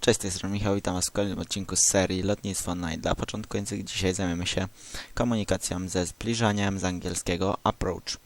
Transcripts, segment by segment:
Cześć, to jest Michał, witam Was w kolejnym odcinku z serii Lotnictwo Online dla początkujących. Dzisiaj zajmiemy się komunikacją ze zbliżaniem z angielskiego approach.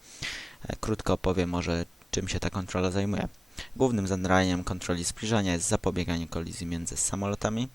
E, Krótko opowiem może, czym się ta kontrola zajmuje. Głównym zadaniem kontroli zbliżania jest zapobieganie kolizji między samolotami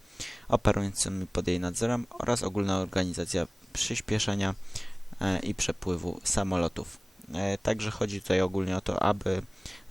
operującymi pod jej nadzorem oraz ogólna organizacja przyspieszenia e, i przepływu samolotów. E, Także chodzi tutaj ogólnie o to, aby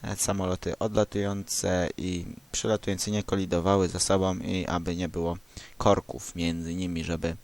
e, samoloty odlatujące i przylatujące nie kolidowały ze sobą i aby nie było korków między nimi, żeby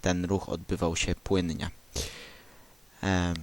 ten ruch odbywał się płynnie. E,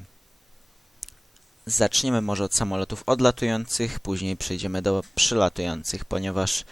Zaczniemy może od samolotów odlatujących, później przejdziemy do przylatujących, ponieważ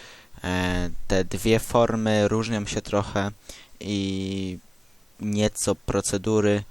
te dwie formy różnią się trochę i nieco procedury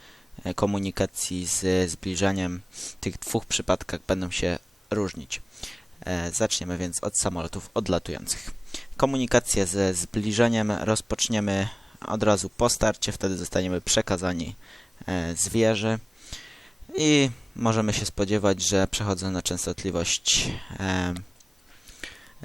komunikacji z zbliżaniem w tych dwóch przypadkach będą się różnić. E, Zaczniemy więc od samolotów odlatujących. Komunikację ze zbliżeniem rozpoczniemy od razu po starcie, wtedy zostaniemy przekazani e, z wieży i możemy się spodziewać, że przechodząc na częstotliwość e,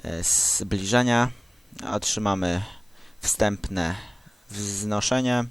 e, zbliżenia otrzymamy wstępne wznoszenie.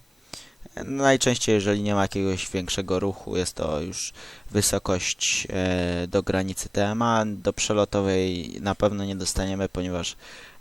Najczęściej, jeżeli nie ma jakiegoś większego ruchu, jest to już wysokość e, do granicy TMA. Do przelotowej na pewno nie dostaniemy, ponieważ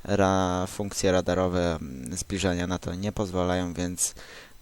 ra, funkcje radarowe mm, zbliżania na to nie pozwalają, więc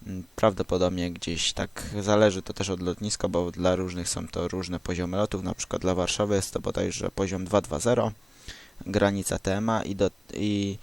mm, prawdopodobnie gdzieś tak zależy to też od lotniska, bo dla różnych są to różne poziomy lotów. Na przykład dla Warszawy jest to bodajże poziom 220, granica TMA i, do, i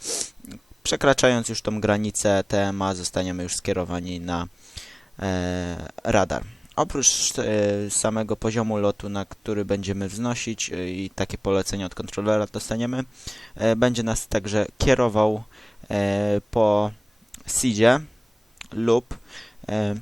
przekraczając już tą granicę TMA zostaniemy już skierowani na e, radar. Oprócz e, samego poziomu lotu, na który będziemy wznosić e, i takie polecenie od kontrolera dostaniemy, e, będzie nas także kierował e, po SIDzie lub e,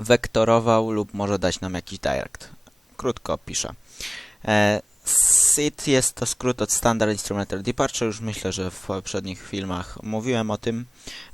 wektorował lub może dać nam jakiś direct. Krótko opiszę. SID jest to skrót od Standard Instrumental Departure, już myślę, że w poprzednich filmach mówiłem o tym.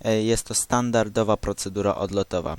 E, Jest to standardowa procedura odlotowa.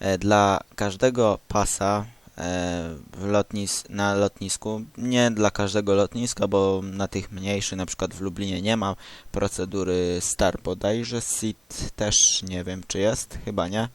E, Dla każdego pasa e, lotnis na lotnisku, nie dla każdego lotniska, bo na tych mniejszych, na przykład w Lublinie nie ma procedury STAR bodajże, SID też nie wiem czy jest, chyba nie,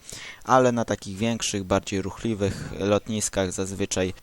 ale na takich większych, bardziej ruchliwych lotniskach zazwyczaj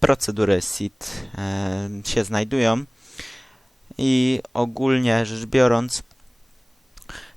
procedury SID e, się znajdują i ogólnie rzecz biorąc,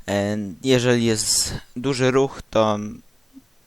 e, jeżeli jest duży ruch, to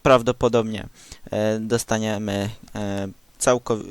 prawdopodobnie e, dostaniemy e, całkow-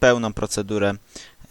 pełną procedurę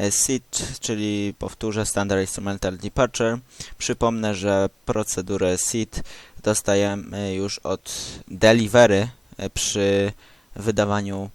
SID, czyli powtórzę Standard Instrumental Departure. Przypomnę, że procedurę SID dostajemy już od delivery przy wydawaniu,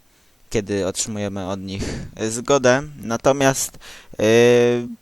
kiedy otrzymujemy od nich e, zgodę. Natomiast e,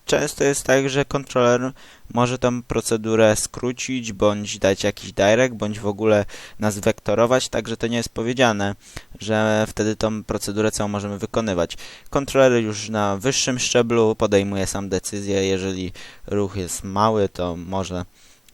często jest tak, że kontroler może tą procedurę skrócić, bądź dać jakiś direct, bądź w ogóle nas wektorować, także to nie jest powiedziane, że wtedy tą procedurę całą możemy wykonywać. Kontroler już na wyższym szczeblu podejmuje sam decyzję, jeżeli ruch jest mały, to może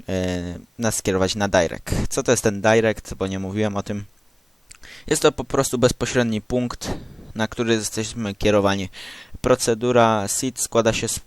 e, nas skierować na direct. Co to jest ten direct, bo nie mówiłem o tym. Jest to po prostu bezpośredni punkt, na który jesteśmy kierowani. Procedura SID składa się z y,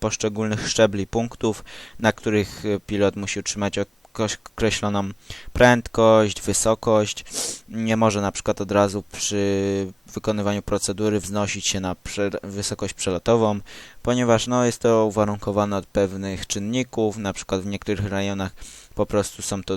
poszczególnych szczebli punktów, na których y, pilot musi utrzymać określoną prędkość, wysokość. Nie może na przykład od razu przy wykonywaniu procedury wznosić się na prze wysokość przelotową, ponieważ no, jest to uwarunkowane od pewnych czynników, na przykład w niektórych rejonach po prostu są to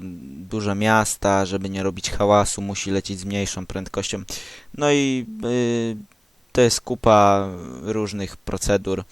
duże miasta, żeby nie robić hałasu, musi lecieć z mniejszą prędkością. No i y, to jest kupa różnych procedur.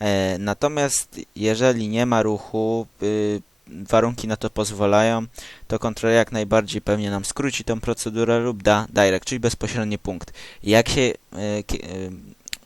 E, natomiast jeżeli nie ma ruchu, y, warunki na to pozwalają, to kontroler jak najbardziej pewnie nam skróci tą procedurę lub da direct, czyli bezpośredni punkt. Jak się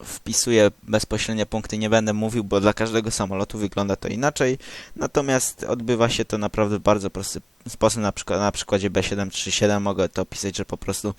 wpisuje bezpośrednie punkty, nie będę mówił, bo dla każdego samolotu wygląda to inaczej. Natomiast odbywa się to naprawdę w bardzo prosty sposób. Na, przykład, na przykładzie B737 mogę to opisać, że po prostu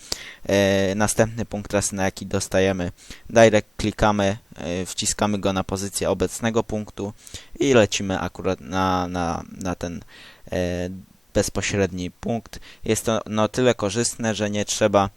e, następny punkt trasy, na jaki dostajemy direct, klikamy, e, wciskamy go na pozycję obecnego punktu i lecimy akurat na, na, na ten e, bezpośredni punkt. Jest to no tyle korzystne, że nie trzeba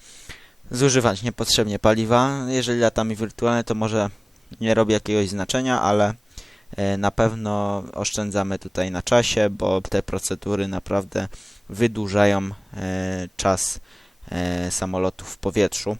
zużywać niepotrzebnie paliwa. Jeżeli latamy wirtualnie, to może nie robi jakiegoś znaczenia, ale E, na pewno oszczędzamy tutaj na czasie, bo te procedury naprawdę wydłużają e, czas e, samolotu w powietrzu.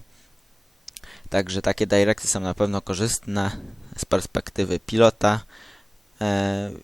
Także takie directy są na pewno korzystne z perspektywy pilota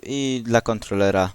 i dla kontrolera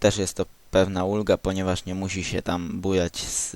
też jest to pewna ulga, ponieważ nie musi się tam bujać z,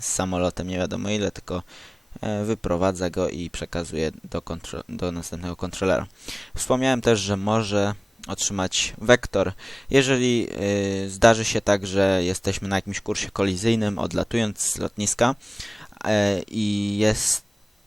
z samolotem nie wiadomo ile, tylko wyprowadza go i przekazuje do, do następnego kontrolera. Wspomniałem też, że może otrzymać wektor. Jeżeli y, zdarzy się tak, że jesteśmy na jakimś kursie kolizyjnym, odlatując z lotniska y, i jest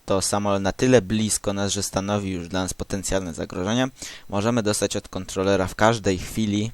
to samolot na tyle blisko nas, że stanowi już dla nas potencjalne zagrożenie, możemy dostać od kontrolera w każdej chwili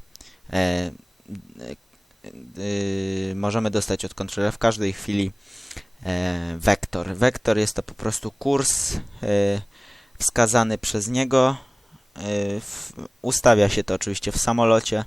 y, możemy dostać od kontrolera w każdej chwili wektor. Wektor jest to po prostu kurs wskazany przez niego Y, ustawia się to oczywiście w samolocie,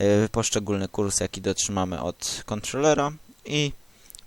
y, poszczególny kurs, jaki dotrzymamy od kontrolera i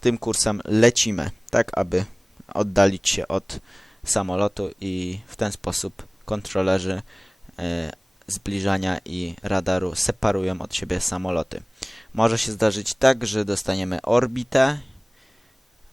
tym kursem lecimy, tak aby oddalić się od samolotu i w ten sposób kontrolerzy y, zbliżania i radaru separują od siebie samoloty. Może się zdarzyć tak, że dostaniemy orbitę,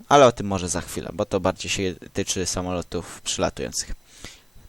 ale o tym może za chwilę, bo to bardziej się tyczy samolotów przylatujących.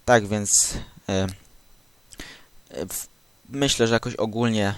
Tak więc E, myślę, że jakoś ogólnie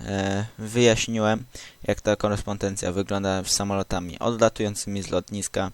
e, wyjaśniłem, jak ta korespondencja wygląda z samolotami odlatującymi z lotniska.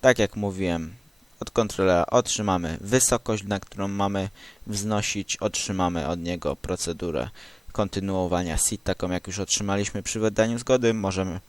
Tak jak mówiłem, od kontrolera otrzymamy wysokość, na którą mamy wznosić, otrzymamy od niego procedurę kontynuowania SIT, taką jak już otrzymaliśmy przy wydaniu zgody. Możemy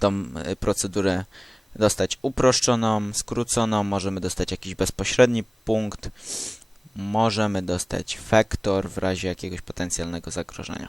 tą e, procedurę dostać uproszczoną, skróconą, możemy dostać jakiś bezpośredni punkt, możemy dostać vektor w razie jakiegoś potencjalnego zagrożenia.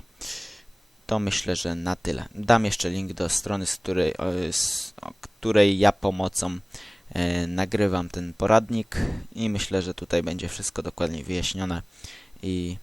To myślę, że na tyle. Dam jeszcze link do strony, z której, z której ja pomocą nagrywam ten poradnik i myślę, że tutaj będzie wszystko dokładnie wyjaśnione i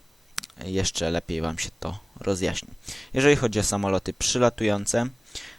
jeszcze lepiej Wam się to rozjaśni. Jeżeli chodzi o samoloty przylatujące,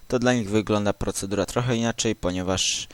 to dla nich wygląda procedura trochę inaczej, ponieważ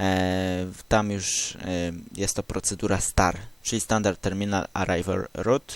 e, tam już e, jest to procedura STAR, czyli Standard Terminal Arrival Route,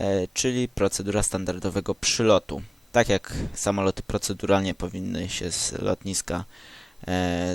e, czyli procedura standardowego przylotu. Tak jak samoloty proceduralnie powinny się z lotniska e,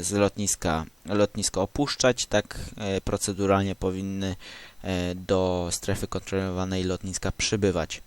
z lotniska lotnisko opuszczać, tak e, proceduralnie powinny e, do strefy kontrolowanej lotniska przybywać.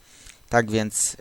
Tak więc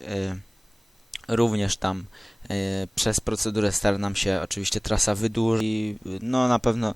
również tam e, przez procedurę STAR nam się oczywiście trasa wydłuży no na pewno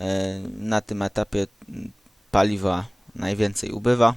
e, na tym etapie paliwa najwięcej ubywa.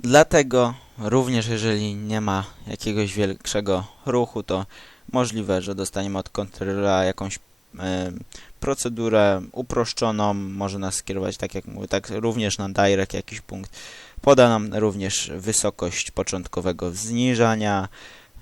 Dlatego również jeżeli nie ma jakiegoś większego ruchu, to możliwe, że dostaniemy od kontrolera jakąś e, procedurę uproszczoną, może nas skierować, tak jak mówię, tak również na direct jakiś punkt. Poda nam również wysokość początkowego zniżania,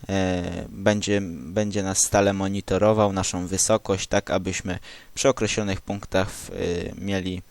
E, będzie, będzie nas stale monitorował, naszą wysokość, tak abyśmy przy określonych punktach e, mieli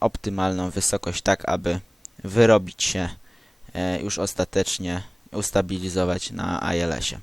optymalną wysokość, tak aby wyrobić się już ostatecznie, ustabilizować na ILS-ie.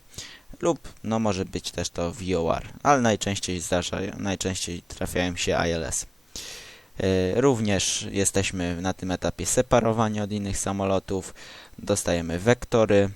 Lub no może być też to VOR, ale najczęściej zdarza, najczęściej trafiają się ILS. Również jesteśmy na tym etapie separowani od innych samolotów, dostajemy wektory,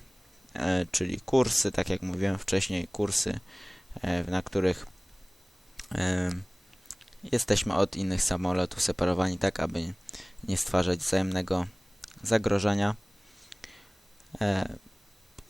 E, czyli kursy, tak jak mówiłem wcześniej, kursy, e, na których e, jesteśmy od innych samolotów separowani tak, aby nie stwarzać wzajemnego zagrożenia.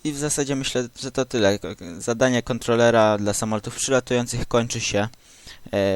I w zasadzie myślę, że to tyle. Zadanie kontrolera dla samolotów przylatujących kończy się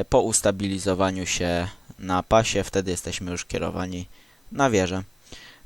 po ustabilizowaniu się na pasie. Wtedy jesteśmy już kierowani na wieżę.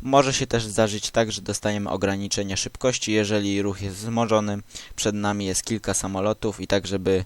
Może się też zdarzyć tak, że dostaniemy ograniczenia szybkości, jeżeli ruch jest wzmożony, przed nami jest kilka samolotów i tak, żeby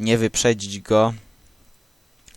nie wyprzedzić go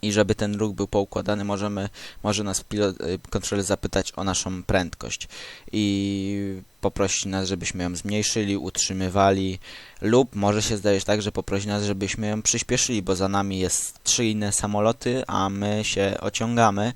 i żeby ten ruch był poukładany, możemy, może nas pilot, y, kontroler zapytać o naszą prędkość i poprosić nas, żebyśmy ją zmniejszyli, utrzymywali lub może się zdarzyć tak, że poprosi nas, żebyśmy ją przyspieszyli, bo za nami jest trzy inne samoloty, a my się ociągamy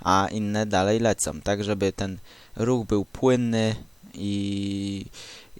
a inne dalej lecą, tak żeby ten ruch był płynny i,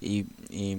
i, i,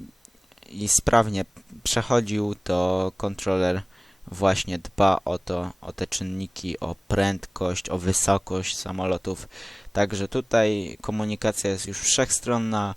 i sprawnie przechodził, to kontroler właśnie dba o to, o te czynniki, o prędkość, o wysokość samolotów. Także tutaj komunikacja jest już wszechstronna.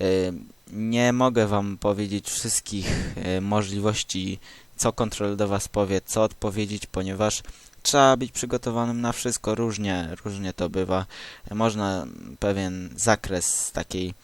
Y, Nie mogę Wam powiedzieć wszystkich y, możliwości, co kontroler do Was powie, co odpowiedzieć, ponieważ trzeba być przygotowanym na wszystko. Różnie, różnie to bywa. Można pewien zakres takiej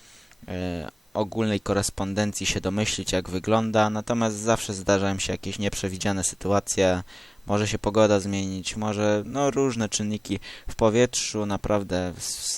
e, ogólnej korespondencji się domyślić, jak wygląda, natomiast zawsze zdarzają się jakieś nieprzewidziane sytuacje. Może się pogoda zmienić, może no różne czynniki w powietrzu, naprawdę,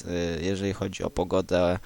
y, jeżeli chodzi o pogodę,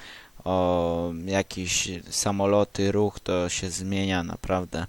o jakieś samoloty, ruch, to się zmienia naprawdę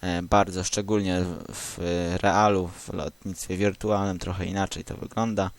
e, bardzo, szczególnie w- w realu, w lotnictwie wirtualnym trochę inaczej to wygląda.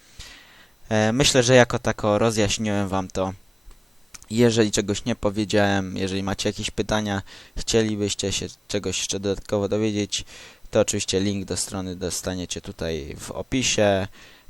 E, Myślę, że jako tako rozjaśniłem Wam to. Jeżeli czegoś nie powiedziałem, jeżeli macie jakieś pytania, chcielibyście się czegoś jeszcze dodatkowo dowiedzieć, to oczywiście link do strony dostaniecie tutaj w opisie.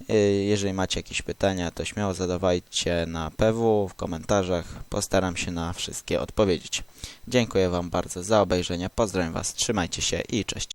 Y, Jeżeli macie jakieś pytania, to śmiało zadawajcie na PW w komentarzach. Postaram się na wszystkie odpowiedzieć. Dziękuję Wam bardzo za obejrzenie. Pozdrawiam Was, trzymajcie się i cześć.